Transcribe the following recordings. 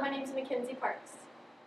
my name is Mackenzie Parks.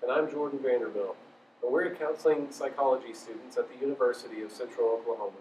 And I'm Jordan Vanderbilt. And we're counseling psychology students at the University of Central Oklahoma.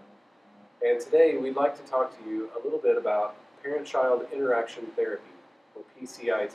And today we'd like to talk to you a little bit about parent child interaction therapy, or PCIT.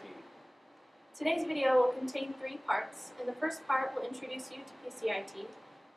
Today's video will contain three parts. In the first part, we'll introduce you to PCIT.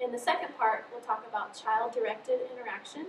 In the second part, we'll talk about child directed interaction.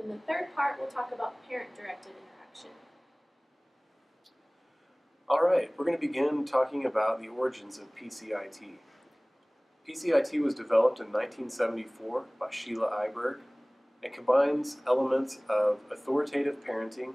In the third part, we'll talk about parent directed interaction. All right, we're going to begin talking about the origins of PCIT. PCIT was developed in 1974 by Sheila Eyberg and combines elements of authoritative parenting,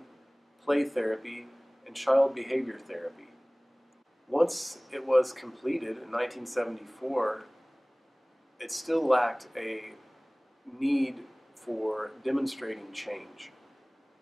play therapy, and child behavior therapy. Once it was completed in 1974, it still lacked a need for demonstrating change.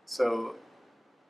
So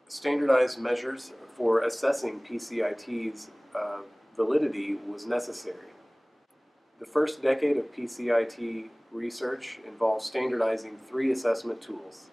standardized measures for assessing PCIT's uh, validity was necessary. The first decade of PCIT research involves standardizing three assessment tools.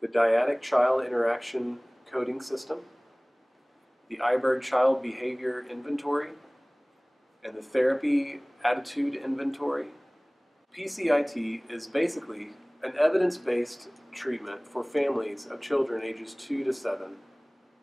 The Dyadic Child Interaction Coding System, the Eyberg Child Behavior Inventory, and the Therapy Attitude Inventory. PCIT is basically an evidence-based treatment for families of children ages 2 to 7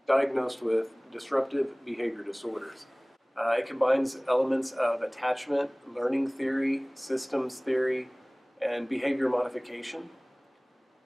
diagnosed with disruptive behavior disorders. Uh, it combines elements of attachment, learning theory, systems theory, and behavior modification.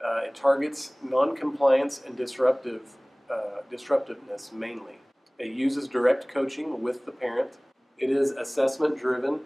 Uh, it targets non-compliance and disruptive uh, disruptiveness mainly. It uses direct coaching with the parent. It is assessment driven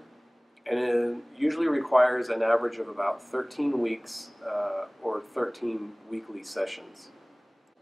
and it usually requires an average of about 13 weeks uh, or 13 weekly sessions.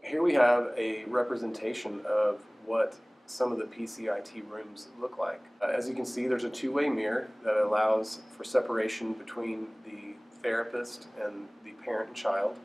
Here we have a representation of what some of the PCIT rooms look like. Uh, as you can see, there's a two-way mirror that allows for separation between the therapist and the parent and child.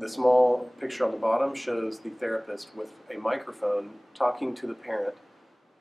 The small picture on the bottom shows the therapist with a microphone talking to the parent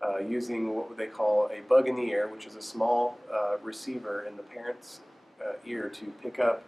uh, using what they call a bug in the ear, which is a small uh, receiver in the parent's uh, ear to pick up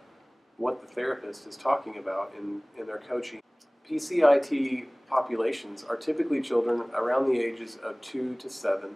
what the therapist is talking about in, in their coaching. PCIT populations are typically children around the ages of 2 to 7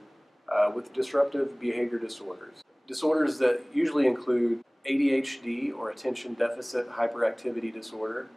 uh, with disruptive behavior disorders. Disorders that usually include ADHD or attention deficit hyperactivity disorder,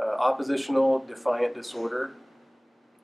uh, oppositional defiant disorder,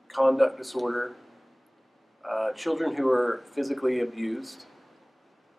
conduct disorder, uh, children who are physically abused,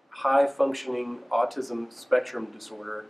high functioning autism spectrum disorder,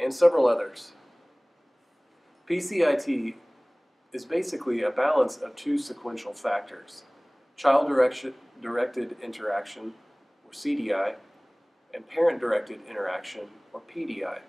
and several others. PCIT is basically a balance of two sequential factors child directed interaction, or CDI, and parent directed interaction, or PDI.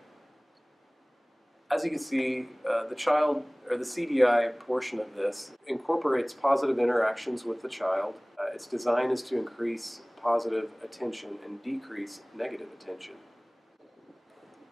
As you can see, uh, the child, or the CDI portion of this, incorporates positive interactions with the child. Uh, its design is to increase positive attention and decrease negative attention.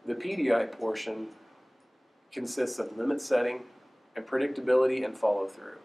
The PDI portion consists of limit setting and predictability and follow through.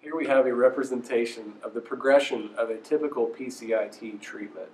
Here we have a representation of the progression of a typical PCIT treatment.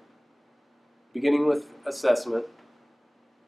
Beginning with assessment,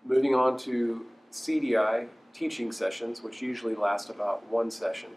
moving on to CDI teaching sessions, which usually last about one session.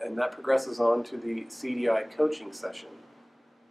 And that progresses on to the CDI coaching session,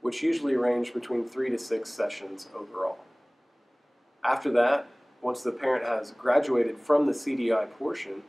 which usually range between three to six sessions overall. After that, once the parent has graduated from the CDI portion,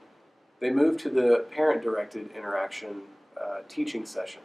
they move to the parent-directed interaction uh, teaching session.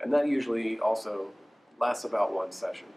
And that usually also lasts about one session.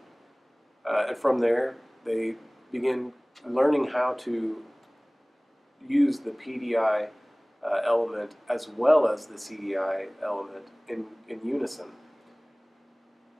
Uh, and from there, they begin learning how to use the PDI uh, element as well as the CDI element in, in unison.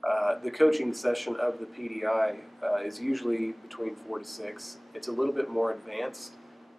Uh, the coaching session of the PDI uh, is usually between four to six. It's a little bit more advanced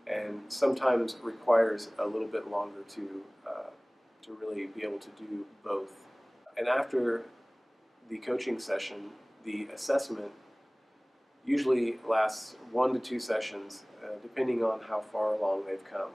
and sometimes requires a little bit longer to, uh, to really be able to do both. And after the coaching session, the assessment usually lasts one to two sessions, uh, depending on how far along they've come,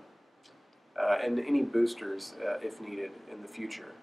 uh, and any boosters if needed in the future.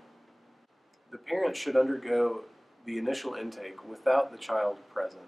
The parent should undergo the initial intake without the child present.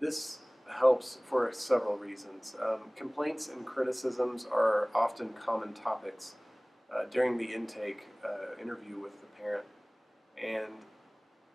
This helps for several reasons. Um, complaints and criticisms are often common topics uh, during the intake uh, interview with the parent. And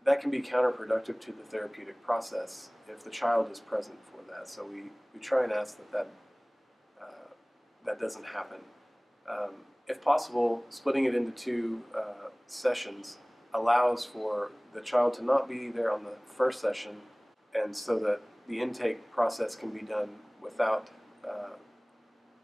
that can be counterproductive to the therapeutic process if the child is present for that. So we, we try and ask that that, uh, that doesn't happen. Um, if possible, splitting it into two uh, sessions allows for the child to not be there on the first session, and so that the intake process can be done without uh,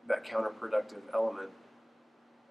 that counterproductive element.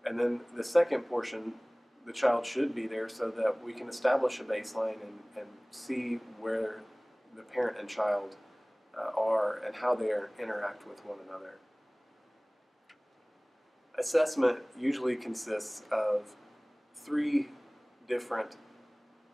And then the second portion, the child should be there so that we can establish a baseline and, and see where the parent and child uh, are and how they are, interact with one another. Assessment usually consists of three different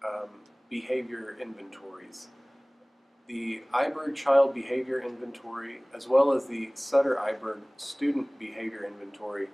um, behavior inventories. The Eyberg Child Behavior Inventory, as well as the Sutter Eyberg Student Behavior Inventory,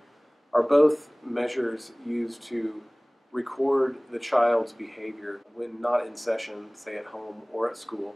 are both measures used to record the child's behavior when not in session, say at home or at school,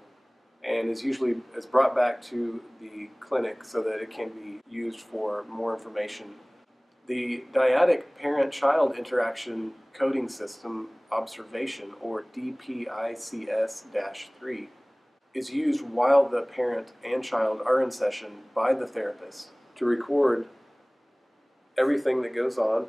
and is usually is brought back to the clinic so that it can be used for more information. The dyadic parent-child interaction coding system observation, or DPICS-3, is used while the parent and child are in session by the therapist to record everything that goes on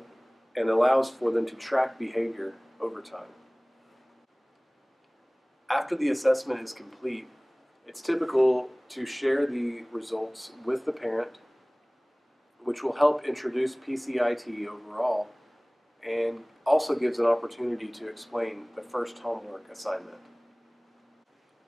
and allows for them to track behavior over time. After the assessment is complete, it's typical to share the results with the parent, which will help introduce PCIT overall and also gives an opportunity to explain the first homework assignment.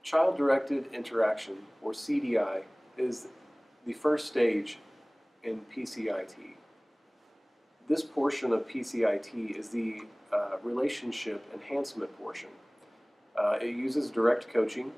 Child Directed Interaction, or CDI, is the first stage in PCIT. This portion of PCIT is the uh, relationship enhancement portion. Uh, it uses direct coaching,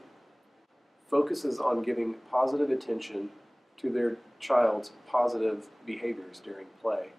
focuses on giving positive attention to their child's positive behaviors during play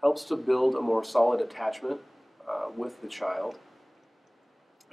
helps to build a more solid attachment uh, with the child.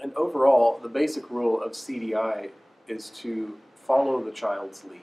And overall, the basic rule of CDI is to follow the child's lead.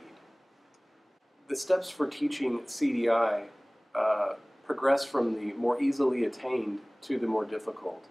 The steps for teaching CDI uh, progress from the more easily attained to the more difficult.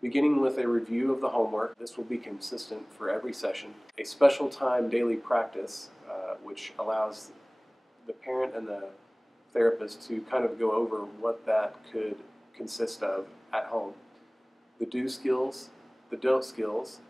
Beginning with a review of the homework, this will be consistent for every session. A special time daily practice, uh, which allows the parent and the therapist to kind of go over what that could consist of at home. The do skills, the don't skills,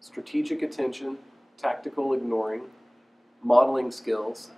strategic attention, tactical ignoring, modeling skills,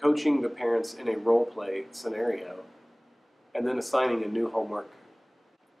coaching the parents in a role play scenario, and then assigning a new homework.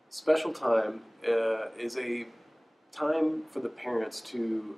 Special time uh, is a time for the parents to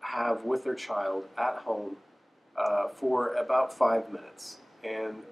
have with their child at home uh, for about five minutes. And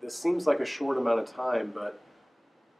this seems like a short amount of time, but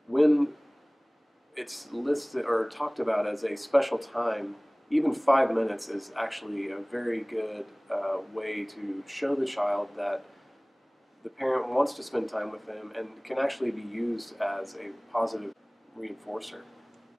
when it's listed or talked about as a special time, even five minutes is actually a very good uh, way to show the child that the parent wants to spend time with them and can actually be used as a positive reinforcer.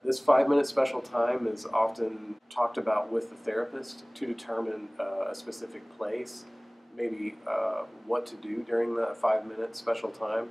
This five minute special time is often talked about with the therapist to determine uh, a specific place maybe uh, what to do during the five minute special time.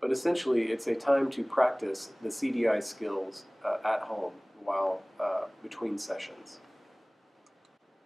But essentially, it's a time to practice the CDI skills uh, at home while uh, between sessions.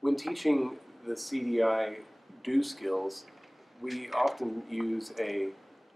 When teaching the CDI do skills, we often use a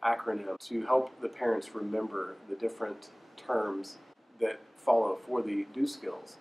acronym to help the parents remember the different terms that follow for the do skills.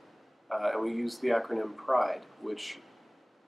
Uh, and we use the acronym PRIDE, which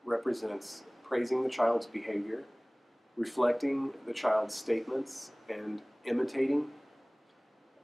represents praising the child's behavior, reflecting the child's statements and imitating,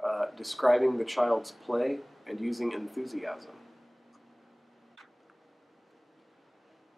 uh, describing the child's play, and using enthusiasm.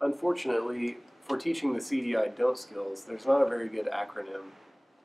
Unfortunately, for teaching the CDI don't skills, there's not a very good acronym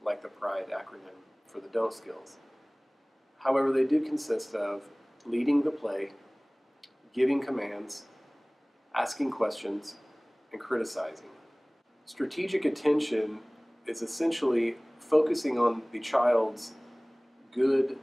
like the PRIDE acronym for the don't skills. However, they do consist of leading the play, giving commands, asking questions, and criticizing. Strategic attention is essentially focusing on the child's good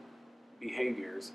behaviors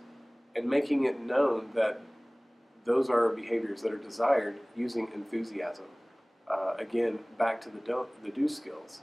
and making it known that those are behaviors that are desired using enthusiasm. Uh, again, back to the do, the do skills.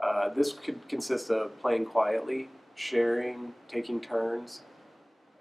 Uh, this could consist of playing quietly, sharing, taking turns,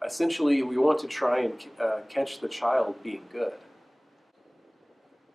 Essentially, we want to try and uh, catch the child being good.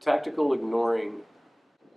Tactical ignoring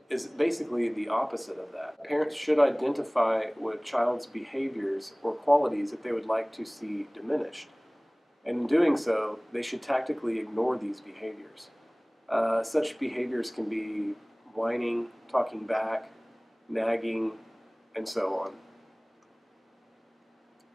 is basically the opposite of that. Parents should identify what child's behaviors or qualities that they would like to see diminished. And in doing so, they should tactically ignore these behaviors. Uh, such behaviors can be whining, talking back, nagging, and so on.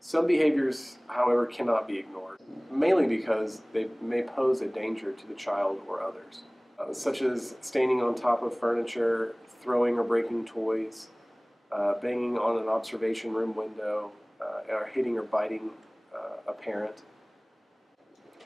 Some behaviors, however, cannot be ignored, mainly because they may pose a danger to the child or others, uh, such as standing on top of furniture, throwing or breaking toys, uh, banging on an observation room window, uh, or hitting or biting uh, a parent.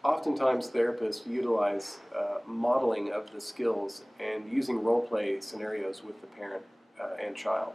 Oftentimes, therapists utilize modeling of the skills and using role play scenarios with the parent and child.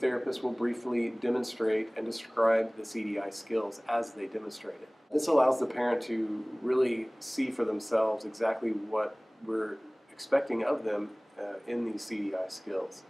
Therapists will briefly demonstrate and describe the CDI skills as they demonstrate it. This allows the parent to really see for themselves exactly what we're expecting of them uh, in these CDI skills.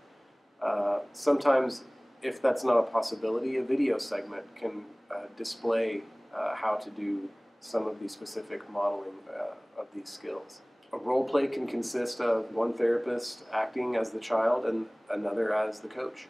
Uh, sometimes, if that's not a possibility, a video segment can uh, display uh, how to do some of the specific modeling uh, of these skills. A role play can consist of one therapist acting as the child and another as the coach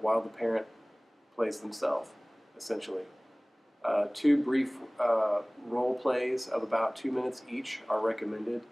while the parent plays themselves, essentially. Uh, two brief uh, role plays of about two minutes each are recommended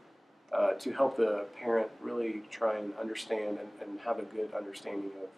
uh, to help the parent really try and understand and, and have a good understanding of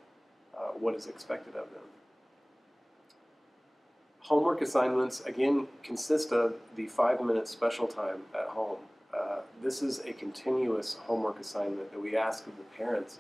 uh, what is expected of them. Homework assignments, again, consist of the five minute special time at home. Uh, this is a continuous homework assignment that we ask of the parents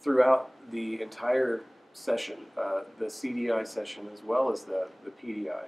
throughout the entire session, uh, the CDI session as well as the, the PDI.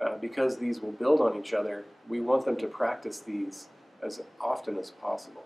Uh, because these will build on each other, we want them to practice these as often as possible.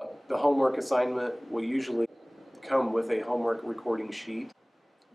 Uh, the homework assignment will usually come with a homework recording sheet.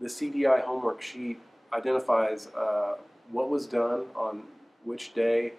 The CDI homework sheet identifies uh, what was done on which day,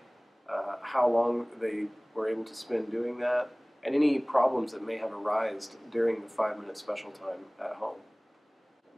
uh, how long they were able to spend doing that, and any problems that may have arisen during the five minute special time at home.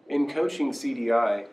In coaching CDI,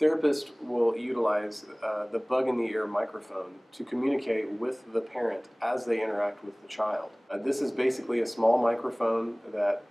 therapists will utilize uh, the bug in the ear microphone to communicate with the parent as they interact with the child. Uh, this is basically a small microphone that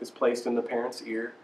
is placed in the parent's ear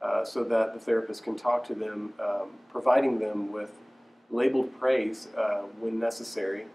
uh, so that the therapist can talk to them, um, providing them with labeled praise uh, when necessary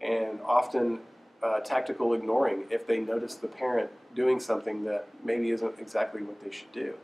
and often uh, tactical ignoring if they notice the parent doing something that maybe isn't exactly what they should do.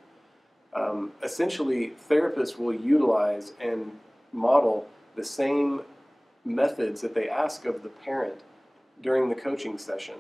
Um, essentially, therapists will utilize and model the same methods that they ask of the parent during the coaching session.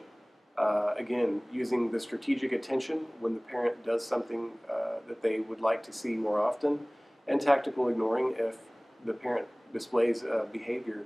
Uh, again, using the strategic attention when the parent does something uh, that they would like to see more often, and tactical ignoring if the parent displays behavior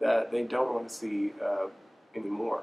that they don't want to see uh, anymore.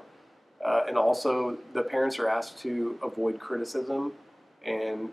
Uh, and also, the parents are asked to avoid criticism and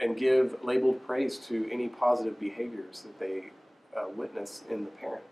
and give labeled praise to any positive behaviors that they uh, witness in the parent.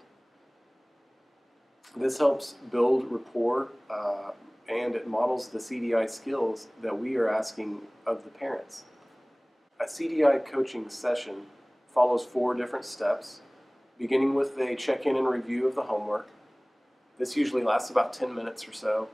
This helps build rapport uh, and it models the CDI skills that we are asking of the parents. A CDI coaching session follows four different steps, beginning with a check in and review of the homework, this usually lasts about 10 minutes or so.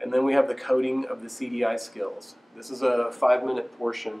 And then we have the coding of the CDI skills. This is a five minute portion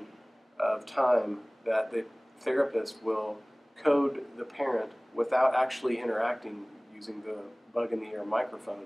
of time that the therapist will code the parent without actually interacting using the bug in the ear microphone.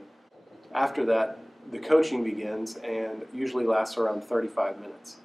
After that, the coaching begins and usually lasts around 35 minutes.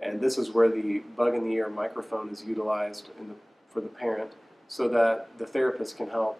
And this is where the bug in the ear microphone is utilized the, for the parent so that the therapist can help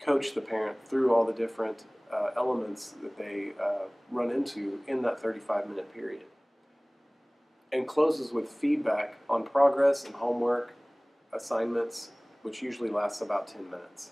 coach the parent through all the different uh, elements that they uh, run into in that 35 minute period. And closes with feedback on progress and homework assignments, which usually lasts about 10 minutes.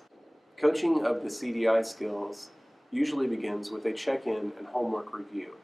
Coaching of the CDI skills usually begins with a check in and homework review.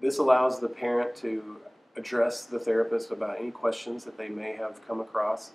This allows the parent to address the therapist about any questions that they may have come across.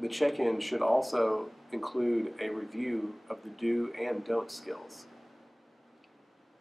The check in should also include a review of the do and don't skills.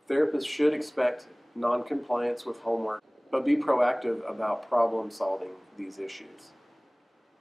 Therapists should expect noncompliance with homework, but be proactive about problem solving these issues.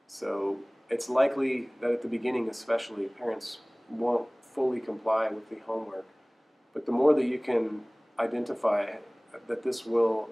So it's likely that at the beginning, especially, parents won't fully comply with the homework. But the more that you can identify that this will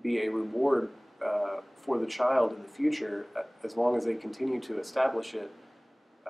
be a reward uh, for the child in the future, as long as they continue to establish it,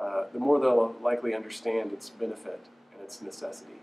uh, the more they'll likely understand its benefit and its necessity.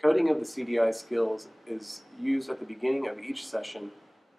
Coding of the CDI skills is used at the beginning of each session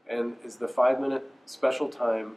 and is the five minute special time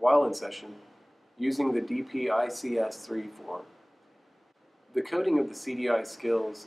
while in session using the DPICS3 form. The coding of the CDI skills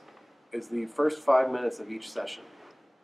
is the first five minutes of each session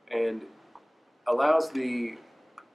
and allows the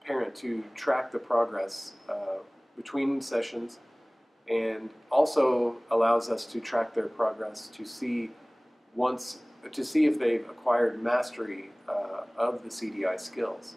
parent to track the progress uh, between sessions and also allows us to track their progress to see once to see if they've acquired mastery uh, of the CDI skills.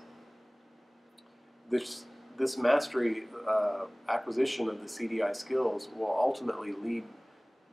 This this mastery uh, acquisition of the CDI skills will ultimately lead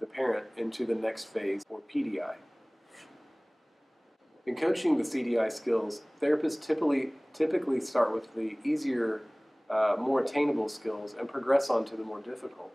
the parent into the next phase or PDI. In coaching the CDI skills, therapists typically, typically start with the easier, uh, more attainable skills and progress on to the more difficult.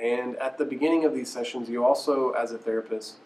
And at the beginning of these sessions, you also, as a therapist,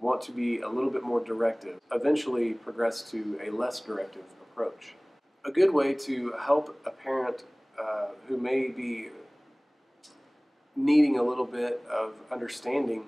want to be a little bit more directive, eventually progress to a less directive approach. A good way to help a parent uh, who may be needing a little bit of understanding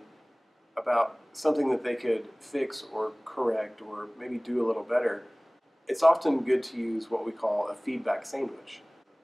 about something that they could fix or correct or maybe do a little better, it's often good to use what we call a feedback sandwich.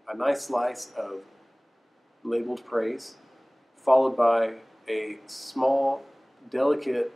A nice slice of labeled praise, followed by a small, delicate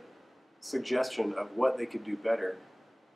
suggestion of what they could do better,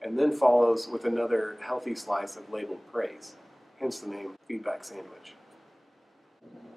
and then follows with another healthy slice of labeled praise, hence the name feedback sandwich.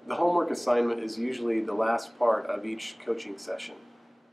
The homework assignment is usually the last part of each coaching session,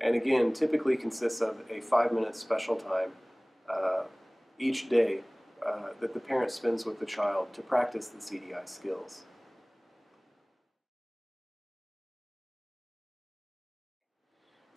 and again, typically consists of a five minute special time uh, each day uh, that the parent spends with the child to practice the CDI skills.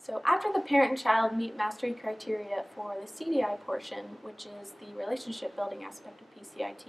So after the parent and child meet mastery criteria for the CDI portion, which is the relationship building aspect of PCIT,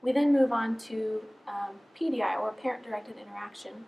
we then move on to um, PDI, or parent-directed interaction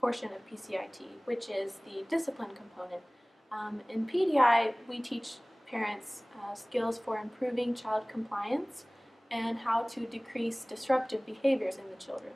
portion of PCIT, which is the discipline component. Um, in PDI, we teach parents uh, skills for improving child compliance and how to decrease disruptive behaviors in the children.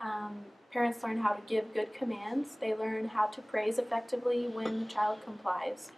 Um, Parents learn how to give good commands. They learn how to praise effectively when the child complies.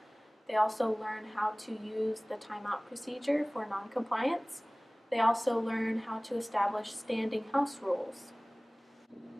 They also learn how to use the timeout procedure for noncompliance. They also learn how to establish standing house rules.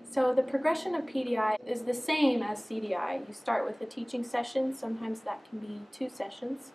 So the progression of PDI is the same as CDI. You start with a teaching session, sometimes that can be two sessions.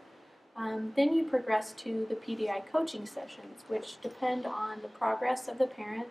Um, then you progress to the PDI coaching sessions, which depend on the progress of the parent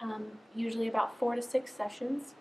um, usually about four to six sessions.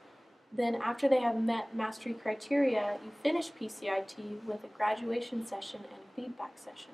Then after they have met mastery criteria, you finish PCIT with a graduation session and feedback session.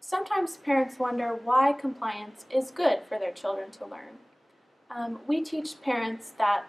Sometimes parents wonder why compliance is good for their children to learn. Um, we teach parents that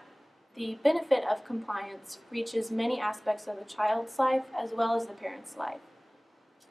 the benefit of compliance reaches many aspects of the child's life as well as the parent's life.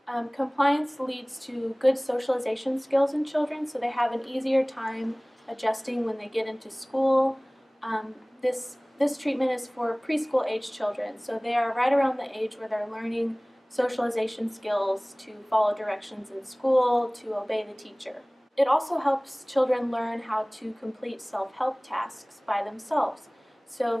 Um, compliance leads to good socialization skills in children, so they have an easier time adjusting when they get into school. Um, this, this treatment is for preschool age children, so they are right around the age where they're learning socialization skills to follow directions in school, to obey the teacher. It also helps children learn how to complete self-help tasks by themselves. So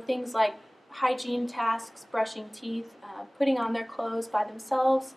things like hygiene tasks, brushing teeth, uh, putting on their clothes by themselves,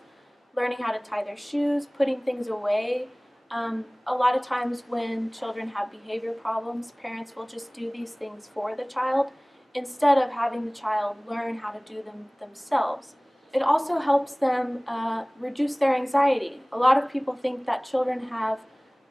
learning how to tie their shoes, putting things away, um, a lot of times when children have behavior problems, parents will just do these things for the child instead of having the child learn how to do them themselves. It also helps them uh, reduce their anxiety. A lot of people think that children have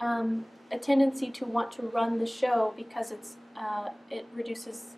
um, a tendency to want to run the show because it's, uh, it reduces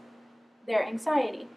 their anxiety.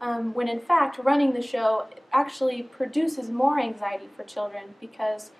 Um, when in fact, running the show actually produces more anxiety for children because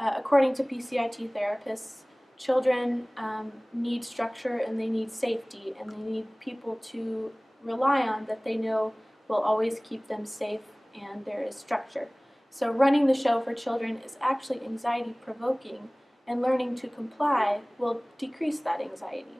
uh, according to PCIT therapists, children um, need structure and they need safety and they need people to rely on that they know will always keep them safe and there is structure. So running the show for children is actually anxiety provoking and learning to comply will decrease that anxiety.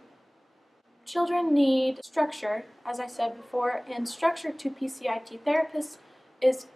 children need structure, as I said before, and structure to PCIT therapists is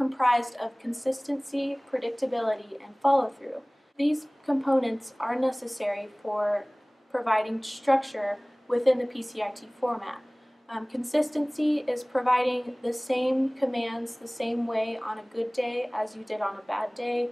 comprised of consistency, predictability, and follow through. These components are necessary for providing structure within the PCIT format. Um, consistency is providing the same commands the same way on a good day as you did on a bad day,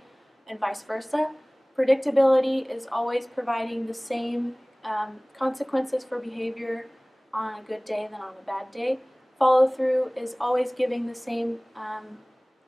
and vice versa. Predictability is always providing the same um, consequences for behavior on a good day than on a bad day. Follow through is always giving the same um,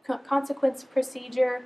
co- consequence procedure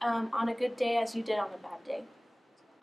um, on a good day as you did on a bad day.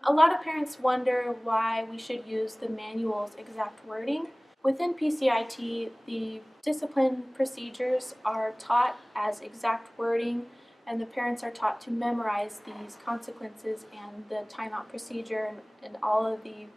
A lot of parents wonder why we should use the manual's exact wording. Within PCIT, the discipline procedures are taught as exact wording, and the parents are taught to memorize these consequences and the timeout procedure, and, and all of the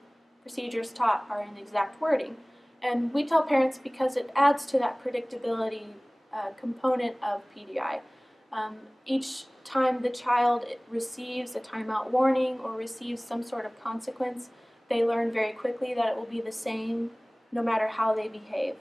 procedures taught are in exact wording. And we tell parents because it adds to that predictability uh, component of PDI. Um, each time the child receives a timeout warning or receives some sort of consequence, they learn very quickly that it will be the same no matter how they behave.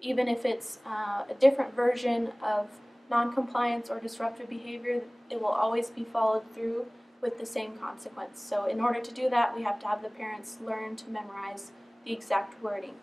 Even if it's uh, a different version of noncompliance or disruptive behavior, it will always be followed through with the same consequence. So, in order to do that, we have to have the parents learn to memorize the exact wording.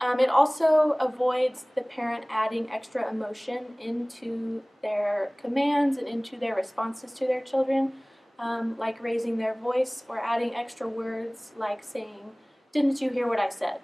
Um, it also avoids the parent adding extra emotion into their commands and into their responses to their children, um, like raising their voice or adding extra words like saying, Didn't you hear what I said?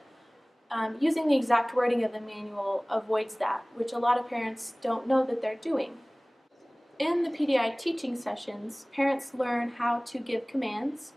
Um, using the exact wording of the manual avoids that, which a lot of parents don't know that they're doing. In the PDI teaching sessions, parents learn how to give commands,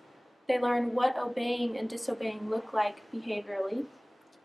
they learn what obeying and disobeying look like behaviorally,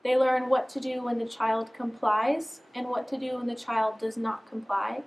they learn what to do when the child complies and what to do when the child does not comply.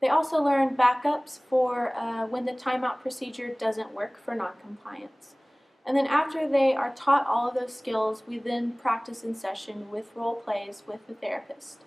They also learn backups for uh, when the timeout procedure doesn't work for noncompliance. And then after they are taught all of those skills, we then practice in session with role plays with the therapist.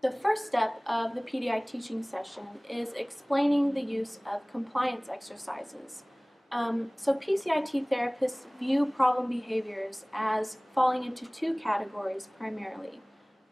The first step of the PDI teaching session is explaining the use of compliance exercises. Um, so PCIT therapists view problem behaviors as falling into two categories primarily,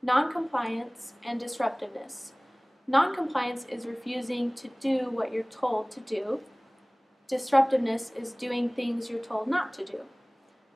noncompliance and disruptiveness. Noncompliance is refusing to do what you're told to do. Disruptiveness is doing things you're told not to do.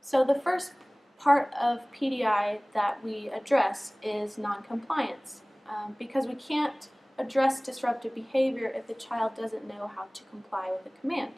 So the first part of PDI that we address is noncompliance um, because we can't address disruptive behavior if the child doesn't know how to comply with a command.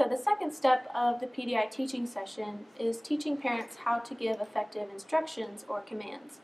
So the second step of the PDI teaching session is teaching parents how to give effective instructions or commands.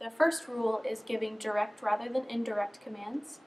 The first rule is giving direct rather than indirect commands.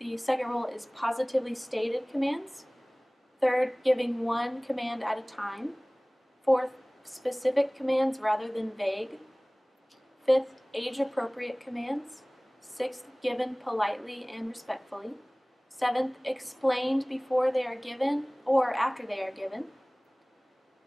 The second rule is positively stated commands. Third, giving one command at a time. Fourth, specific commands rather than vague. Fifth, age appropriate commands. Sixth, given politely and respectfully. Seventh, explained before they are given or after they are given.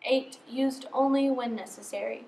Eight, used only when necessary.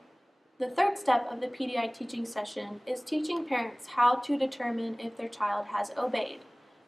The third step of the PDI teaching session is teaching parents how to determine if their child has obeyed.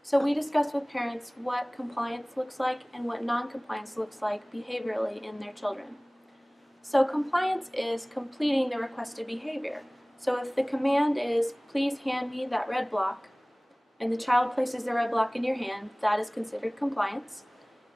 So we discuss with parents what compliance looks like and what non-compliance looks like behaviorally in their children. So compliance is completing the requested behavior. So if the command is, please hand me that red block, and the child places the red block in your hand, that is considered compliance.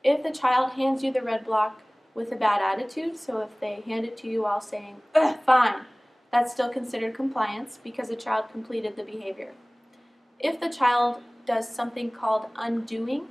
If the child hands you the red block with a bad attitude, so if they hand it to you while saying, fine, that's still considered compliance because the child completed the behavior. If the child does something called undoing,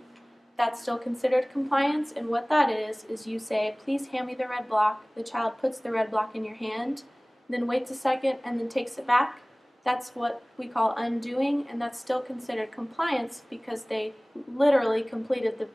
that's still considered compliance, and what that is, is you say, please hand me the red block, the child puts the red block in your hand, then waits a second and then takes it back, that's what we call undoing, and that's still considered compliance because they literally completed the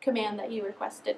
command that you requested.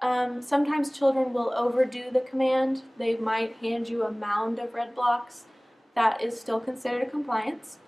Um, sometimes children will overdo the command. They might hand you a mound of red blocks. That is still considered a compliance.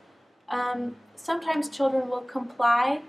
Um, sometimes children will comply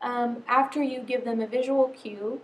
um, after you give them a visual cue,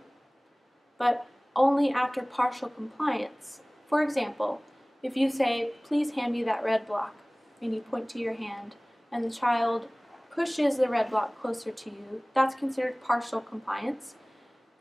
but only after partial compliance. For example, if you say, please hand me that red block, and you point to your hand, and the child pushes the red block closer to you, that's considered partial compliance.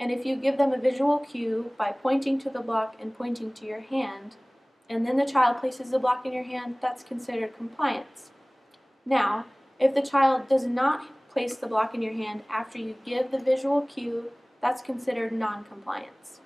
And if you give them a visual cue by pointing to the block and pointing to your hand, and then the child places the block in your hand, that's considered compliance. Now, if the child does not place the block in your hand after you give the visual cue, that's considered non-compliance.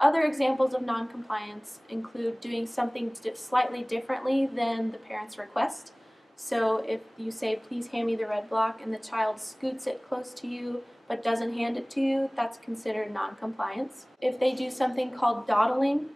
Other examples of non-compliance include doing something slightly differently than the parent's request. So if you say, please hand me the red block, and the child scoots it close to you but doesn't hand it to you, that's considered non-compliance. If they do something called dawdling,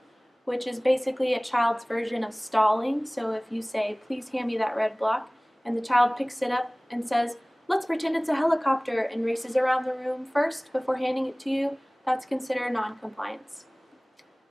which is basically a child's version of stalling, so if you say, please hand me that red block, and the child picks it up and says, let's pretend it's a helicopter, and races around the room first before handing it to you, that's considered non-compliance.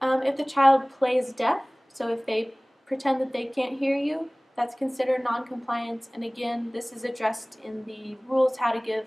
Um, if the child plays deaf, so if they pretend that they can't hear you, that's considered non-compliance, and again, this is addressed in the rules how to give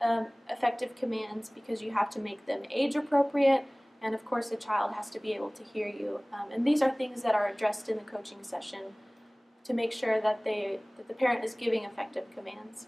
um, effective commands because you have to make them age appropriate. And of course the child has to be able to hear you. Um, and these are things that are addressed in the coaching session to make sure that they that the parent is giving effective commands.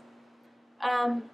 Um,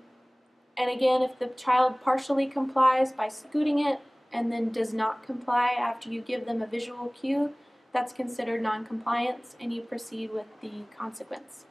and again if the child partially complies by scooting it and then does not comply after you give them a visual cue that's considered non-compliance and you proceed with the consequence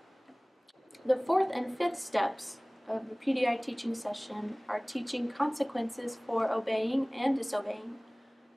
the fourth and fifth steps of the PDI teaching session are teaching consequences for obeying and disobeying.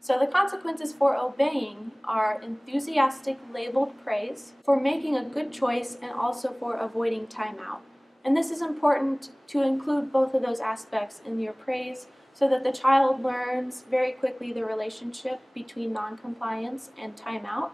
So the consequences for obeying are enthusiastic labeled praise, for making a good choice, and also for avoiding timeout. And this is important to include both of those aspects in your praise so that the child learns very quickly the relationship between noncompliance and timeout.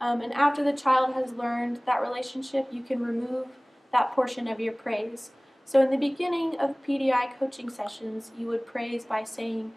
Um, and after the child has learned that relationship, you can remove that portion of your praise. So in the beginning of PDI coaching sessions, you would praise by saying,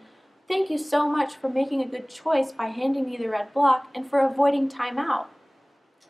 Thank you so much for making a good choice by handing me the red block and for avoiding timeout.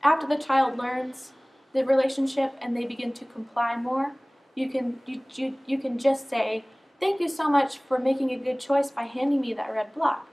After the child learns the relationship and they begin to comply more, you can, you, you, you can just say, Thank you so much for making a good choice by handing me that red block.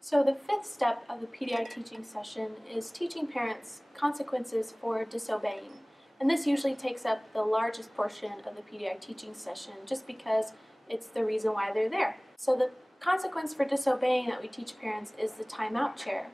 So the fifth step of the PDI teaching session is teaching parents consequences for disobeying. And this usually takes up the largest portion of the PDI teaching session just because it's the reason why they're there. So the consequence for disobeying that we teach parents is the timeout chair.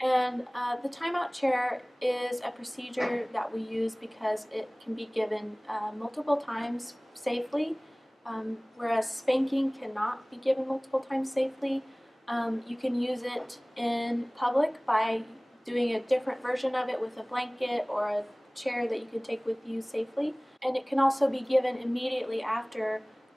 And uh, the timeout chair is a procedure that we use because it can be given uh, multiple times safely, um, whereas spanking cannot be given multiple times safely. Um, you can use it in public by doing a different version of it with a blanket or a chair that you can take with you safely. And it can also be given immediately after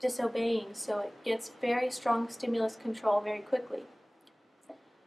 disobeying, so it gets very strong stimulus control very quickly.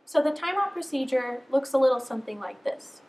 So the timeout procedure looks a little something like this.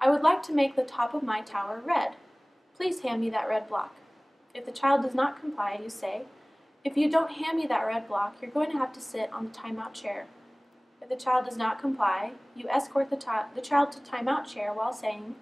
I would like to make the top of my tower red. Please hand me that red block. If the child does not comply, you say, if you don't hand me that red block, you're going to have to sit on the timeout chair. If the child does not comply, you escort the, the child to timeout chair while saying,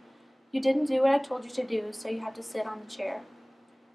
you didn't do what I told you to do, so you have to sit on the chair.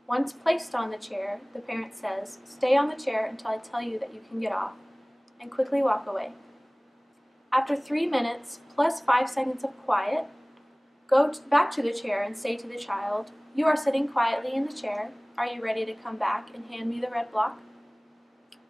Once placed on the chair, the parent says, Stay on the chair until I tell you that you can get off, and quickly walk away. After three minutes plus five seconds of quiet, go back to the chair and say to the child, You are sitting quietly in the chair. Are you ready to come back and hand me the red block?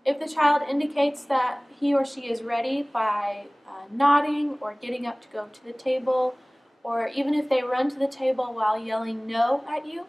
If the child indicates that he or she is ready by uh, nodding or getting up to go to the table, or even if they run to the table while yelling no at you,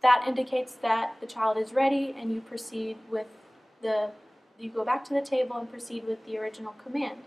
that indicates that the child is ready and you proceed with the, you go back to the table and proceed with the original command.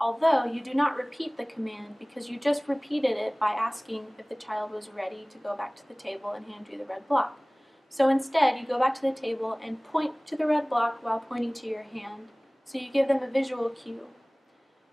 Although you do not repeat the command because you just repeated it by asking if the child was ready to go back to the table and hand you the red block. So instead, you go back to the table and point to the red block while pointing to your hand. So you give them a visual cue.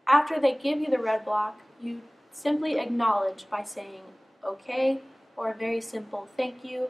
After they give you the red block, you Simply acknowledge by saying okay or a very simple thank you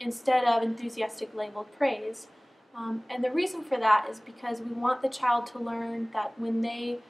instead of enthusiastic labeled praise. Um, and the reason for that is because we want the child to learn that when they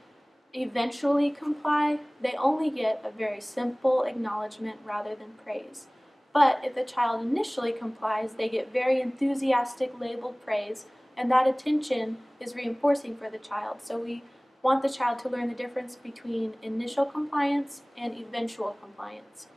eventually comply, they only get a very simple acknowledgement rather than praise. But if the child initially complies, they get very enthusiastic labeled praise, and that attention is reinforcing for the child. So we want the child to learn the difference between initial compliance and eventual compliance.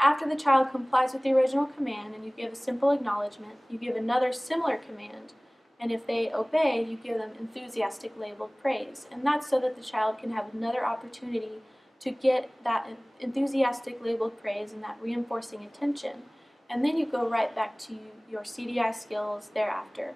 After the child complies with the original command and you give a simple acknowledgement, you give another similar command, And if they obey, you give them enthusiastic labeled praise. And that's so that the child can have another opportunity to get that enthusiastic labeled praise and that reinforcing attention. And then you go right back to your CDI skills thereafter.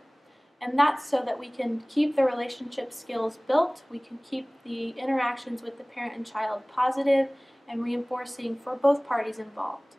And that's so that we can keep the relationship skills built, we can keep the interactions with the parent and child positive and reinforcing for both parties involved.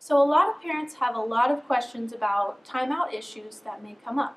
So a lot of parents have a lot of questions about timeout issues that may come up.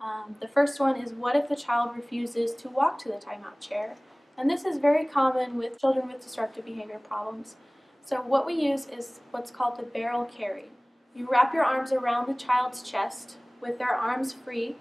Um, the first one is what if the child refuses to walk to the timeout chair? And this is very common with children with disruptive behavior problems. So what we use is what's called the barrel carry. You wrap your arms around the child's chest with their arms free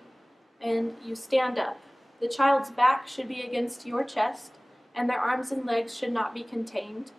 and you stand up. The child's back should be against your chest and their arms and legs should not be contained.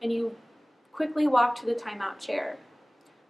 And you quickly walk to the timeout chair.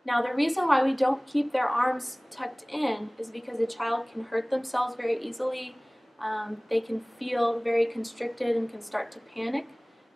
Now the reason why we don't keep their arms tucked in is because the child can hurt themselves very easily um, they can feel very constricted and can start to panic,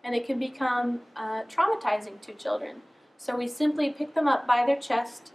and it can become uh, traumatizing to children. So we simply pick them up by their chest,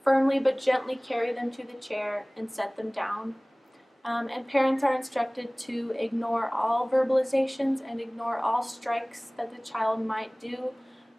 firmly but gently carry them to the chair and set them down. Um, and parents are instructed to ignore all verbalizations and ignore all strikes that the child might do.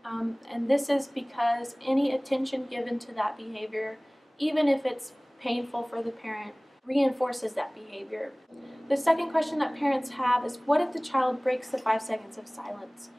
Um, and this is because any attention given to that behavior, even if it's painful for the parent, reinforces that behavior. The second question that parents have is what if the child breaks the five seconds of silence?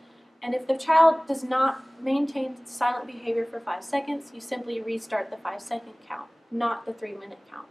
And if the child does not maintain silent behavior for five seconds, you simply restart the five second count, not the three minute count.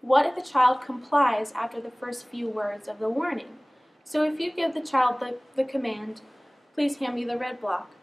What if the child complies after the first few words of the warning? So if you give the child the, the command, please hand me the red block,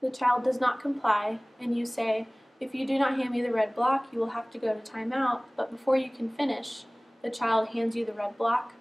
the child does not comply, and you say, if you do not hand me the red block, you will have to go to timeout, but before you can finish, the child hands you the red block.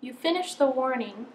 You finish the warning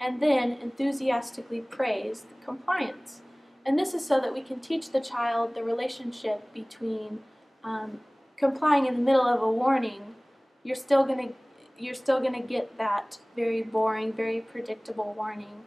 and then enthusiastically praise the compliance. And this is so that we can teach the child the relationship between um, complying in the middle of a warning. You're still going to you're still going to get that very boring, very predictable warning,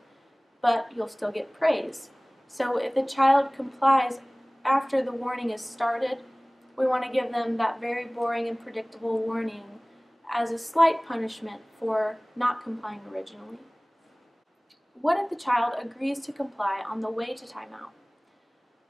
but you'll still get praise. So if the child complies after the warning is started, we want to give them that very boring and predictable warning as a slight punishment for not complying originally. What if the child agrees to comply on the way to timeout?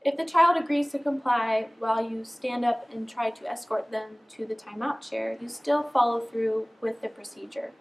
If the child agrees to comply while you stand up and try to escort them to the timeout chair, you still follow through with the procedure.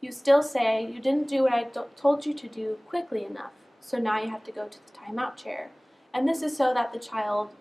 You still say, you didn't do what I told you to do quickly enough, so now you have to go to the timeout chair. And this is so that the child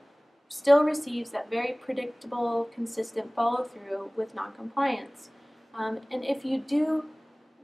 still receives that very predictable, consistent follow through with noncompliance. Um, and if you do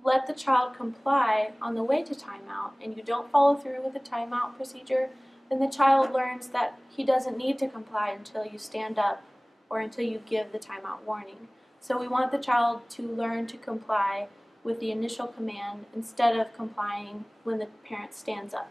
let the child comply on the way to timeout and you don't follow through with the timeout procedure, then the child learns that he doesn't need to comply until you stand up or until you give the timeout warning. So we want the child to learn to comply with the initial command instead of complying when the parent stands up.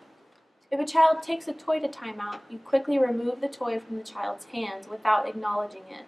If a child takes a toy to timeout, you quickly remove the toy from the child's hands without acknowledging it.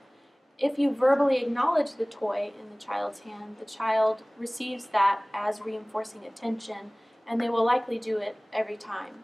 If you verbally acknowledge the toy in the child's hand, the child receives that as reinforcing attention, and they will likely do it every time.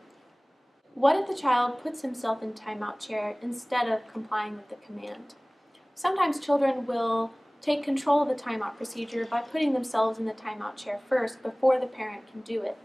What if the child puts himself in timeout chair instead of complying with the command? Sometimes children will take control of the timeout procedure by putting themselves in the timeout chair first before the parent can do it.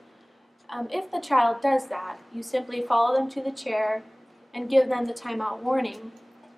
Um, if the child does that, you simply follow them to the chair and give them the timeout warning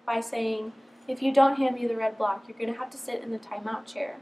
by saying, if you don't hand me the red block, you're going to have to sit in the timeout chair.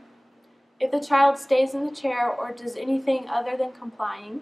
If the child stays in the chair or does anything other than complying,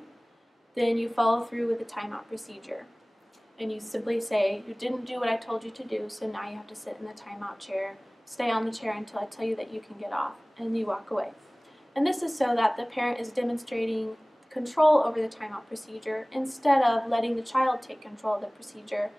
then you follow through with the timeout procedure. And you simply say, you didn't do what I told you to do, so now you have to sit in the timeout chair. Stay on the chair until I tell you that you can get off, and you walk away. And this is so that the parent is demonstrating control over the timeout procedure instead of letting the child take control of the procedure.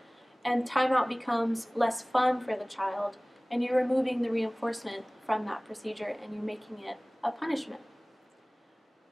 And timeout becomes less fun for the child, and you're removing the reinforcement from that procedure and you're making it a punishment.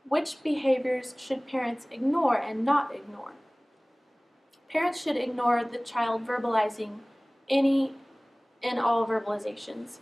Which behaviors should parents ignore and not ignore? Parents should ignore the child verbalizing any and all verbalizations.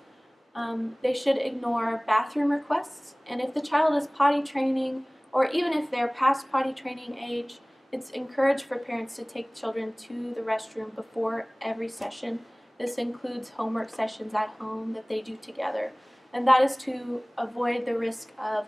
Um, they should ignore bathroom requests, and if the child is potty training or even if they're past potty training age, it's encouraged for parents to take children to the restroom before every session. This includes homework sessions at home that they do together. And that is to avoid the risk of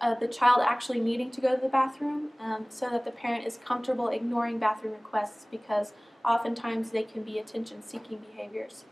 uh, the child actually needing to go to the bathroom um, so that the parent is comfortable ignoring bathroom requests because oftentimes they can be attention seeking behaviors.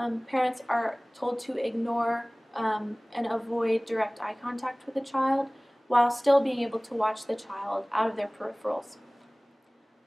Um, parents are told to ignore um, and avoid direct eye contact with the child while still being able to watch the child out of their peripherals.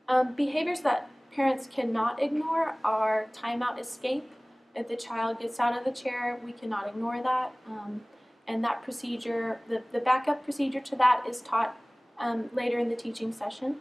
Um, behaviors that parents cannot ignore are timeout escape. If the child gets out of the chair, we cannot ignore that. Um, and that procedure, the, the backup procedure to that is taught um, later in the teaching session.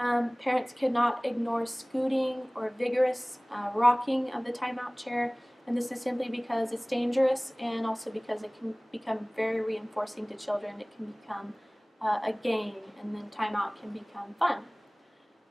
Um, parents cannot ignore scooting or vigorous uh, rocking of the timeout chair, and this is simply because it's dangerous and also because it can become very reinforcing to children. It can become uh, a game, and then timeout can become fun.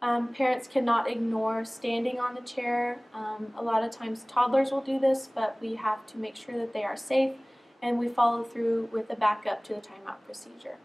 Um, parents cannot ignore standing on the chair. Um, a lot of times toddlers will do this, but we have to make sure that they are safe and we follow through with a backup to the timeout procedure.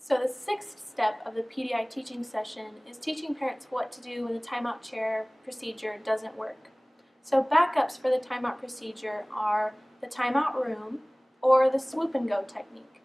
So the sixth step of the PDI teaching session is teaching parents what to do when the timeout chair procedure doesn't work. So backups for the timeout procedure are the timeout room or the swoop and go technique.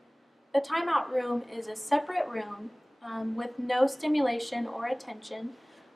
The timeout room is a separate room um, with no stimulation or attention.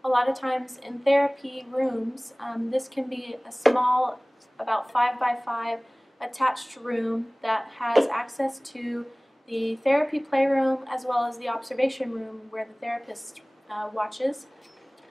A lot of times in therapy rooms, um, this can be a small, about five by five attached room that has access to the therapy playroom as well as the observation room where the therapist uh, watches.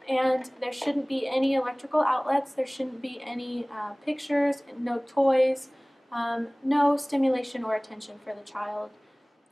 And there shouldn't be any electrical outlets, there shouldn't be any uh, pictures, no toys, um, no stimulation or attention for the child.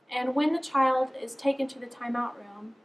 And when the child is taken to the timeout room,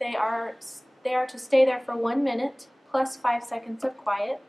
they are, they are to stay there for one minute plus five seconds of quiet.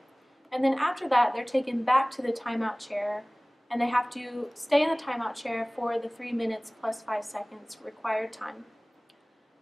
And then after that, they're taken back to the timeout chair and they have to stay in the timeout chair for the three minutes plus five seconds required time.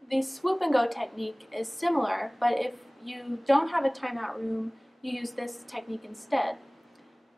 The swoop and go technique is similar, but if you don't have a timeout room, you use this technique instead.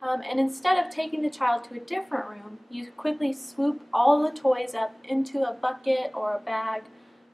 Um, and instead of taking the child to a different room, you quickly swoop all the toys up into a bucket or a bag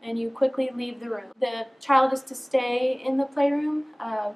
and you quickly leave the room. The child is to stay in the playroom uh,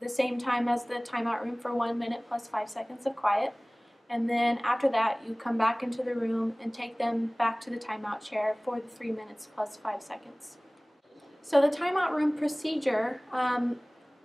the same time as the timeout room for one minute plus five seconds of quiet. And then after that, you come back into the room and take them back to the timeout chair for the three minutes plus five seconds. So the timeout room procedure um,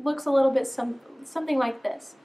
looks a little bit some, something like this.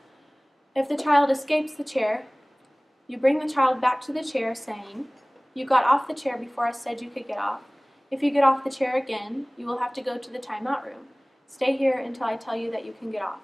If the child escapes the chair, you bring the child back to the chair saying, You got off the chair before I said you could get off. If you get off the chair again, you will have to go to the timeout room. Stay here until I tell you that you can get off.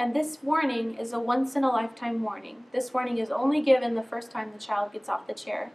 And this warning is a once in a lifetime warning. This warning is only given the first time the child gets off the chair.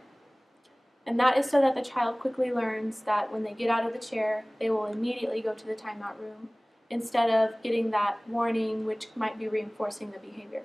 And that is so that the child quickly learns that when they get out of the chair, they will immediately go to the timeout room instead of getting that warning, which might be reinforcing the behavior.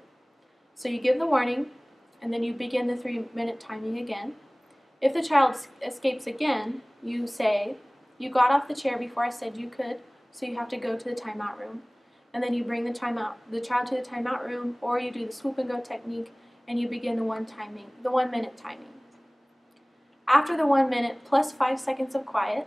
So you give the warning, and then you begin the three minute timing again. If the child escapes again, you say, You got off the chair before I said you could, so you have to go to the timeout room and then you bring the timeout the child to the timeout room or you do the swoop and go technique and you begin the one timing the one minute timing. After the one minute plus five seconds of quiet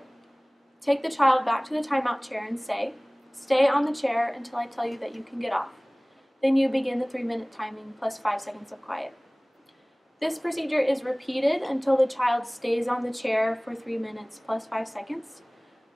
take the child back to the timeout chair and say stay on the chair until i tell you that you can get off. Then you begin the three minute timing plus five seconds of quiet. This procedure is repeated until the child stays on the chair for three minutes plus five seconds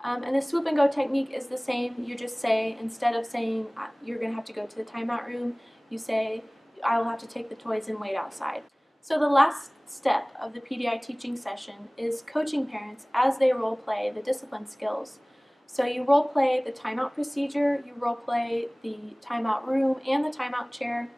um, and the swoop and go technique is the same. You just say, instead of saying you're going to have to go to the timeout room, you say, I will have to take the toys and wait outside. So the last step of the PDI teaching session is coaching parents as they role play the discipline skills. So you role play the timeout procedure, you role play the timeout room and the timeout chair.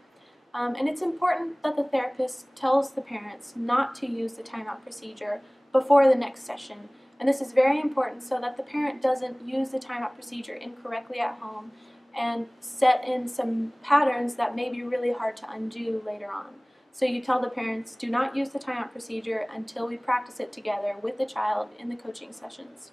Um, and it's important that the therapist tells the parents not to use the timeout procedure before the next session and this is very important so that the parent doesn't use the timeout procedure incorrectly at home and set in some patterns that may be really hard to undo later on. So you tell the parents, do not use the timeout procedure until we practice it together with the child in the coaching sessions.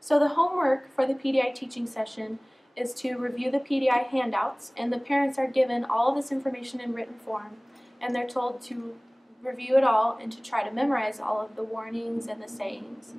So the homework for the PDI teaching session is to review the PDI handouts, and the parents are given all this information in written form, and they're told to review it all and to try to memorize all of the warnings and the sayings.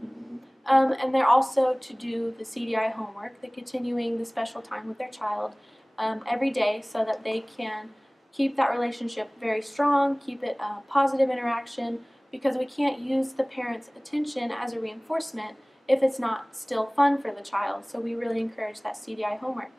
Um, and they're also to do the CDI homework, the continuing the special time with their child, um, every day so that they can keep that relationship very strong, keep it a positive interaction, because we can't use the parent's attention as a reinforcement if it's not still fun for the child. So we really encourage that CDI homework.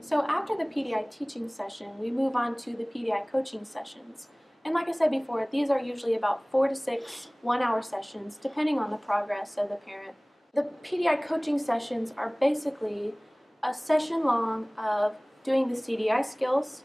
So after the PDI teaching session, we move on to the PDI coaching sessions. And like I said before, these are usually about four to six one hour sessions, depending on the progress of the parent. The PDI coaching sessions are basically a session long of doing the CDI skills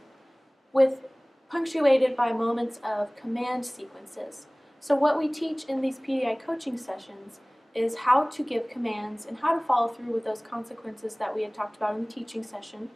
with punctuated by moments of command sequences. So what we teach in these PDI coaching sessions is how to give commands and how to follow through with those consequences that we had talked about in the teaching session.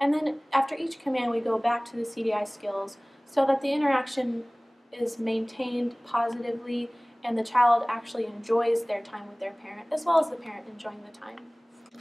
And then after each command, we go back to the CDI skills so that the interaction is maintained positively and the child actually enjoys their time with their parent as well as the parent enjoying the time.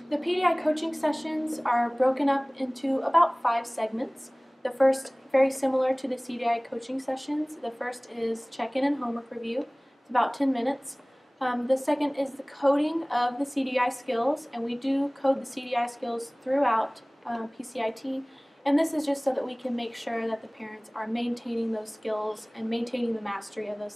The PDI coaching sessions are broken up into about five segments. The first, very similar to the CDI coaching sessions, the first is check-in and homework review. It's about 10 minutes. Um, the second is the coding of the CDI skills, and we do code the CDI skills throughout uh, PCIT. And this is just so that we can make sure that the parents are maintaining those skills and maintaining the mastery of those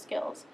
skills.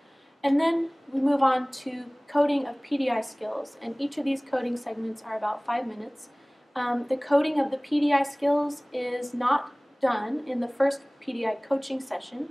And then we move on to coding of PDI skills, and each of these coding segments are about five minutes. Um, the coding of the PDI skills is not done in the first PDI coaching session,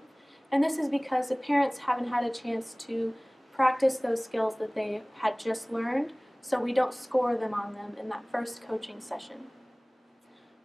and this is because the parents haven't had a chance to practice those skills that they had just learned, so we don't score them on them in that first coaching session.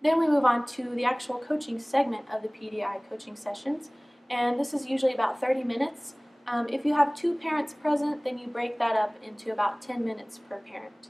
Then we move on to the actual coaching segment of the PDI coaching sessions, and this is usually about 30 minutes. Um, if you have two parents present, then you break that up into about 10 minutes per parent.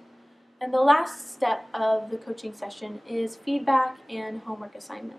And the last step of the coaching session is feedback and homework assignment.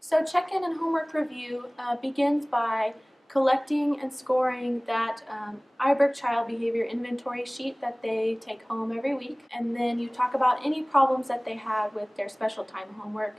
So check-in and homework review uh, begins by collecting and scoring that um, Eyberg Child Behavior Inventory sheet that they take home every week. And then you talk about any problems that they had with their special time homework.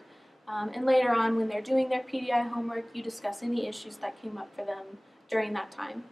Um, and later on, when they're doing their PDI homework, you discuss any issues that came up for them during that time.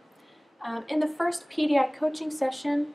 Um, in the first PDI coaching session,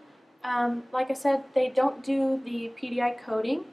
um, like I said, they don't do the PDI coding.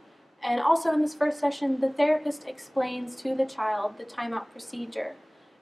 And also in this first session, the therapist explains to the child the timeout procedure.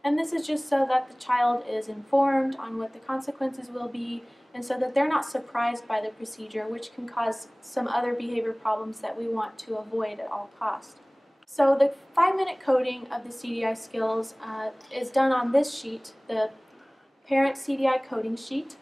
And this is just so that the child is informed on what the consequences will be and so that they're not surprised by the procedure, which can cause some other behavior problems that we want to avoid at all costs. So the five-minute coding of the CDI skills uh, is done on this sheet, the parent CDI coding sheet,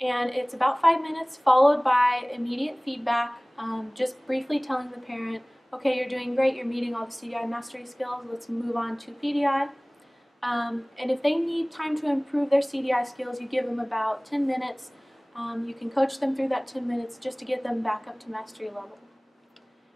and it's about five minutes followed by immediate feedback, um, just briefly telling the parent, okay, you're doing great, you're meeting all the CDI mastery skills, let's move on to PDI. Um, and if they need time to improve their CDI skills, you give them about 10 minutes. Um, you can coach them through that 10 minutes just to get them back up to mastery level.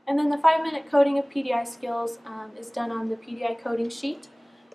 And then the five minute coding of PDI skills um, is done on the PDI coding sheet.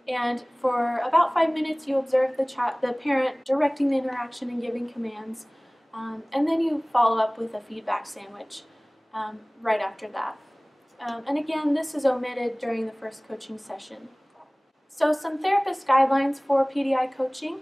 And for about five minutes, you observe the, the parent directing the interaction and giving commands. Um, and then you follow up with a feedback sandwich um, right after that. Um, and again, this is omitted during the first coaching session. So some therapist guidelines for PDI coaching,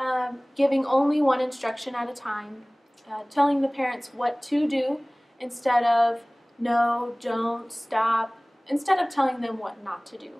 um, giving only one instruction at a time, uh, telling the parents what to do instead of no, don't, stop, instead of telling them what not to do.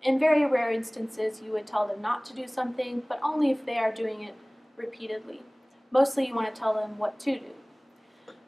In very rare instances, you would tell them not to do something, but only if they are doing it repeatedly. Mostly you want to tell them what to do.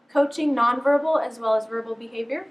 Coaching nonverbal as well as verbal behavior.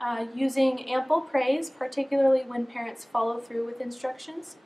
Uh, using ample praise, particularly when parents follow through with instructions,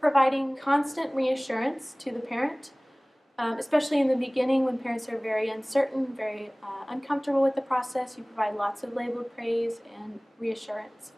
providing constant reassurance to the parent, um, especially in the beginning when parents are very uncertain, very uh, uncomfortable with the process, you provide lots of labeled praise and reassurance.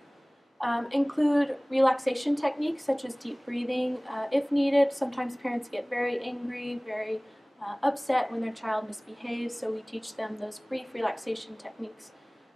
Um, include relaxation techniques such as deep breathing uh, if needed. Sometimes parents get very angry, very uh, upset when their child misbehaves, so we teach them those brief relaxation techniques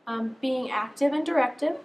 um, being active and directive.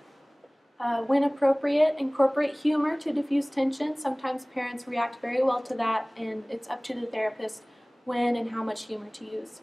Uh, when appropriate, incorporate humor to diffuse tension. Sometimes parents react very well to that, and it's up to the therapist when and how much humor to use.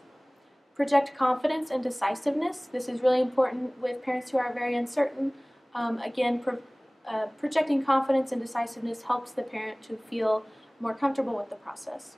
Project confidence and decisiveness. This is really important with parents who are very uncertain. Um, again, pro uh, projecting confidence and decisiveness helps the parent to feel more comfortable with the process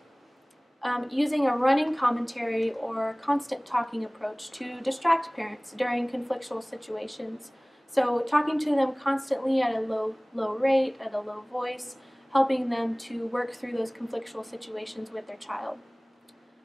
um, using a running commentary or constant talking approach to distract parents during conflictual situations. So talking to them constantly at a low low rate, at a low voice, helping them to work through those conflictual situations with their child.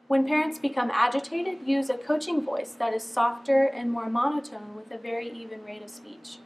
When parents become agitated, use a coaching voice that is softer and more monotone with a very even rate of speech.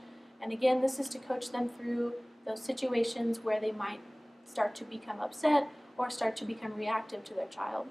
And again, this is to coach them through those situations where they might start to become upset or start to become reactive to their child.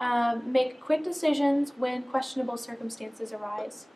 Um, make quick decisions when questionable circumstances arise.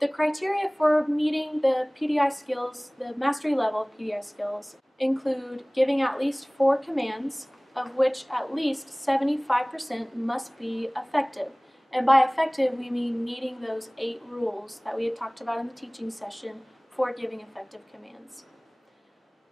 The criteria for meeting the PDI skills, the mastery level of PDI skills, include giving at least four commands, of which at least 75% must be effective. And by effective, we mean meeting those eight rules that we had talked about in the teaching session for giving effective commands.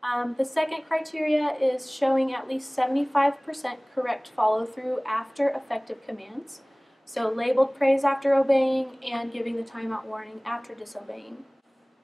Um, the second criteria is showing at least 75% correct follow through after effective commands. So, labeled praise after obeying and giving the timeout warning after disobeying.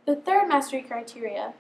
The third mastery criteria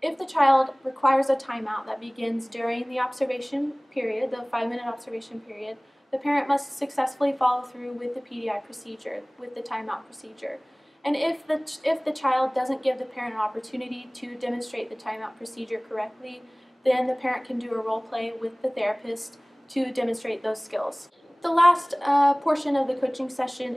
if the child requires a timeout that begins during the observation period, the five minute observation period, the parent must successfully follow through with the PDI procedure, with the timeout procedure. And if the, if the child doesn't give the parent an opportunity to demonstrate the timeout procedure correctly, then the parent can do a role play with the therapist to demonstrate those skills. The last uh, portion of the coaching session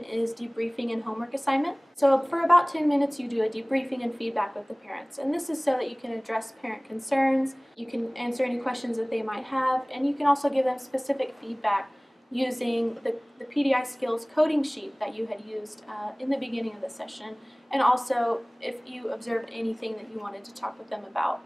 is debriefing and homework assignment. So, for about 10 minutes, you do a debriefing and feedback with the parents. And this is so that you can address parent concerns, you can answer any questions that they might have, and you can also give them specific feedback using the, the PDI skills coding sheet that you had used uh, in the beginning of the session, and also if you observed anything that you wanted to talk with them about.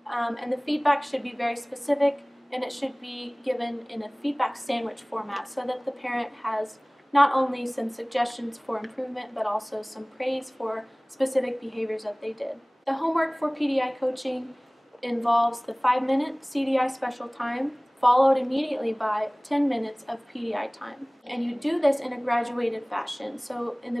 Um, and the feedback should be very specific and it should be given in a feedback sandwich format so that the parent has not only some suggestions for improvement but also some praise for specific behaviors that they did. The homework for PDI coaching involves the 5 minute CDI special time followed immediately by 10 minutes of PDI time. And you do this in a graduated fashion. So, in the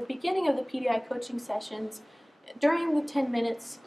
beginning of the PDI coaching sessions, during the 10 minutes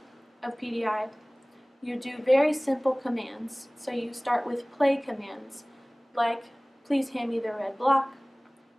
of PDI, you do very simple commands. So you start with play commands, like please hand me the red block,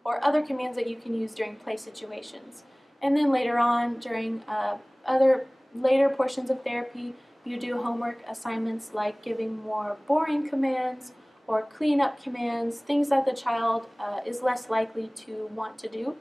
or other commands that you can use during play situations. And then later on, during uh, other later portions of therapy, you do homework assignments like giving more boring commands or cleanup commands, things that the child uh, is less likely to want to do.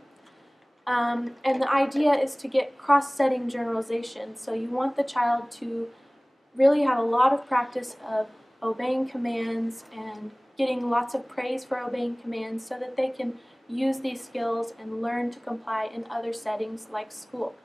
Um, and the idea is to get cross-setting generalization. So you want the child to really have a lot of practice of obeying commands and getting lots of praise for obeying commands so that they can use these skills and learn to comply in other settings like school.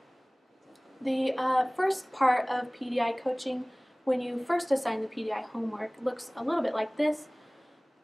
The uh, first part of PDI coaching, when you first assign the PDI homework, looks a little bit like this.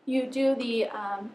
You do the, um,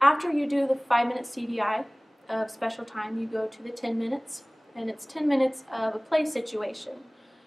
after you do the five minute CDI of special time, you go to the 10 minutes, and it's 10 minutes of a play situation.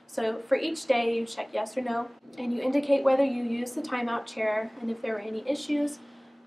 So for each day, you check yes or no, and you indicate whether you use the timeout chair and if there were any issues.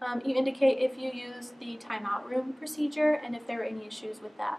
Um, you indicate if you use the timeout room procedure and if there were any issues with that.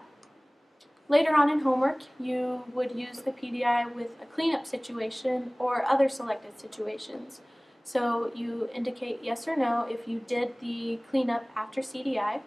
Later on in homework, you would use the PDI with a cleanup situation or other selected situations. So you indicate yes or no if you did the cleanup after CDI.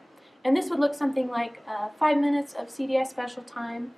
And this would look something like uh, five minutes of CDI special time,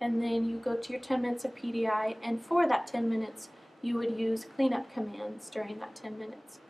and then you go to your 10 minutes of PDI, and for that 10 minutes, you would use cleanup commands during that 10 minutes.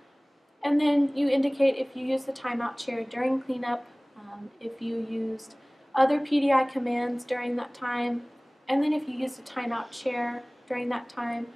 And then you indicate if you use the timeout chair during cleanup, um, if you used other PDI commands during that time, and then if you used the timeout chair during that time,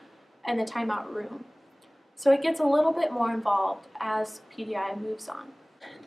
and the timeout room. So it gets a little bit more involved as PDI moves on.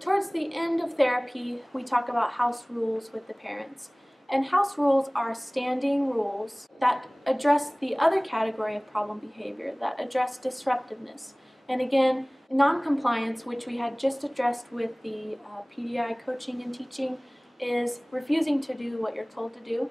Towards the end of therapy, we talk about house rules with the parents. And house rules are standing rules that address the other category of problem behavior, that address disruptiveness. And again, noncompliance, which we had just addressed with the uh, PDI coaching and teaching, is refusing to do what you're told to do.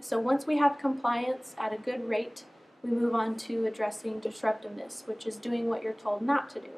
So once we have compliance at a good rate, we move on to addressing disruptiveness, which is doing what you're told not to do.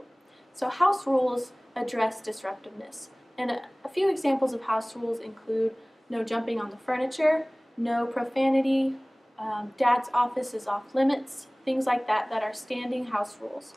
So house rules address disruptiveness. And a, a few examples of house rules include no jumping on the furniture, no profanity, um, dad's office is off limits, things like that that are standing house rules.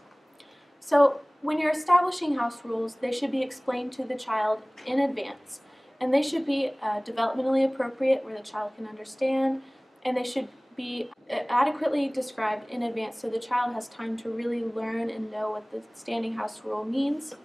So when you're establishing house rules, they should be explained to the child in advance. And they should be uh, developmentally appropriate where the child can understand and they should be adequately described in advance so the child has time to really learn and know what the standing house rule means.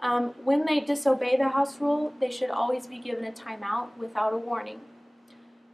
Um, when they disobey the house rule, they should always be given a timeout without a warning.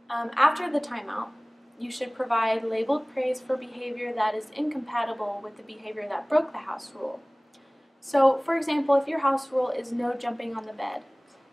Um, after the timeout, you should provide labeled praise for behavior that is incompatible with the behavior that broke the house rule. So, for example, if your house rule is no jumping on the bed,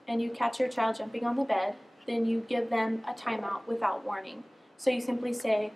and you catch your child jumping on the bed, then you give them a timeout without warning. So you simply say,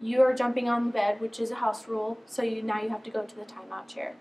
you are jumping on the bed, which is a house rule, so you now you have to go to the timeout chair.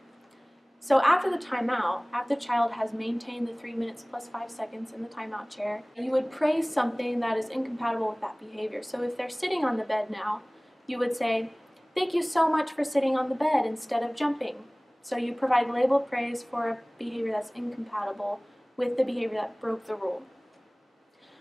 So after the timeout, after the child has maintained the three minutes plus five seconds in the timeout chair, you would praise something that is incompatible with that behavior. So if they're sitting on the bed now, you would say, thank you so much for sitting on the bed instead of jumping. So you provide labeled praise for a behavior that's incompatible with the behavior that broke the rule.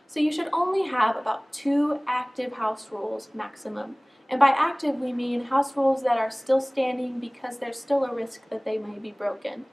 So you should only have about two active house rules maximum. And by active, we mean house rules that are still standing because there's still a risk that they may be broken.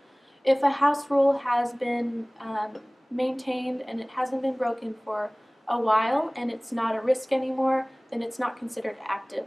If a house rule has been um, maintained and it hasn't been broken for a while and it's not a risk anymore, then it's not considered active.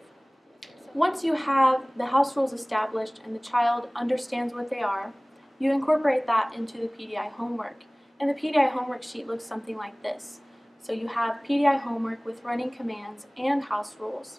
Once you have the house rules established and the child understands what they are, you incorporate that into the PDI homework. And the PDI homework sheet looks something like this. So you have PDI homework with running commands and house rules.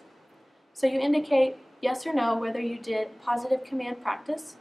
So you indicate yes or no whether you did positive command practice.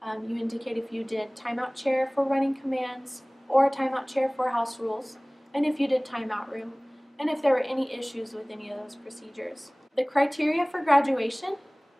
Um, you indicate if you did timeout chair for running commands or timeout chair for house rules, and if you did timeout room, and if there were any issues with any of those procedures. The criteria for graduation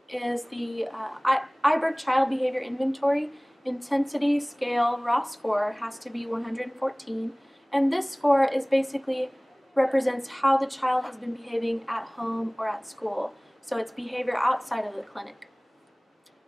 is the uh, Child Behavior Inventory Intensity Scale Raw Score has to be 114, and this score is basically represents how the child has been behaving at home or at school. So it's behavior outside of the clinic.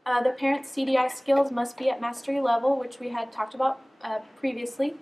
Uh, the parent's CDI skills must be at mastery level, which we had talked about uh, previously.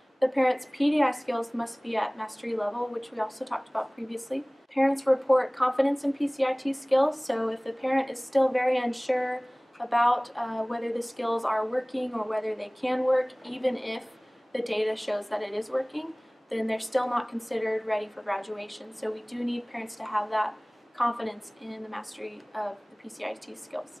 The parent's PDI skills must be at mastery level, which we also talked about previously. Parents report confidence in PCIT skills, so if the parent is still very unsure about uh, whether the skills are working or whether they can work, even if the data shows that it is working, then they're still not considered ready for graduation. So we do need parents to have that confidence in the mastery of the PCIT skills.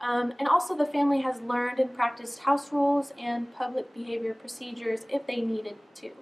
Um, and also the family has learned and practiced house rules and public behavior procedures if they needed to.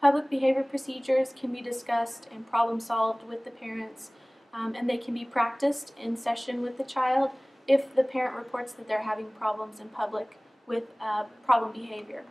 Public behavior procedures can be discussed and problem solved with the parents, um, and they can be practiced in session with the child if the parent reports that they're having problems in public with uh, problem behavior.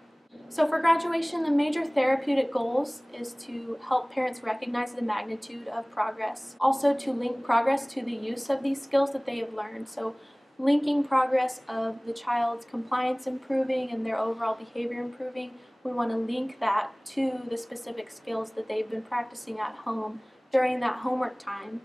So for graduation, the major therapeutic goals is to help parents recognize the magnitude of progress. Also to link progress to the use of these skills that they have learned. So linking progress of the child's compliance improving and their overall behavior improving, we want to link that to the specific skills that they've been practicing at home during that homework time.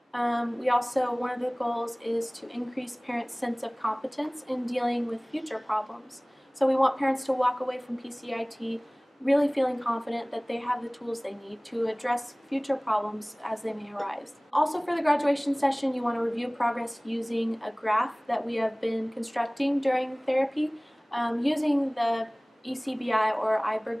Um, we also, one of the goals is to increase parents' sense of competence in dealing with future problems. So we want parents to walk away from PCIT really feeling confident that they have the tools they need to address future problems as they may arise. Also for the graduation session, you want to review progress using a graph that we have been constructing during therapy um, using the ECBI or Eyberg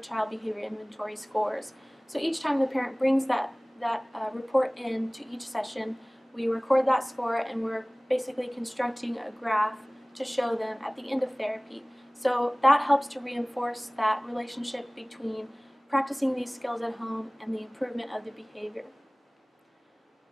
Child Behavior Inventory scores. So each time the parent brings that, that uh, report in to each session, we record that score and we're basically constructing a graph to show them at the end of therapy. So that helps to reinforce that relationship between practicing these skills at home and the improvement of the behavior.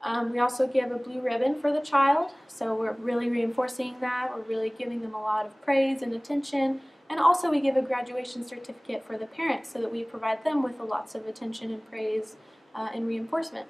Um, we also give a blue ribbon for the child, so we're really reinforcing that. We're really giving them a lot of praise and attention. And also we give a graduation certificate for the parents so that we provide them with lots of attention and praise uh, and reinforcement.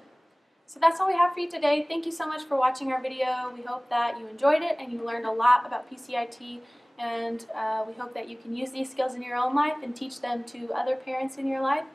So that's all we have for you today. Thank you so much for watching our video. We hope that you enjoyed it and you learned a lot about PCIT and uh, we hope that you can use these skills in your own life and teach them to other parents in your life.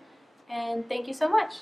And thank you so much.